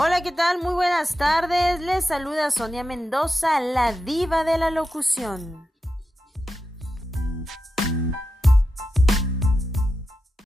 Hola, ¿qué tal? Muy buenas tardes. Les saluda Sonia Mendoza, la diva de la locución.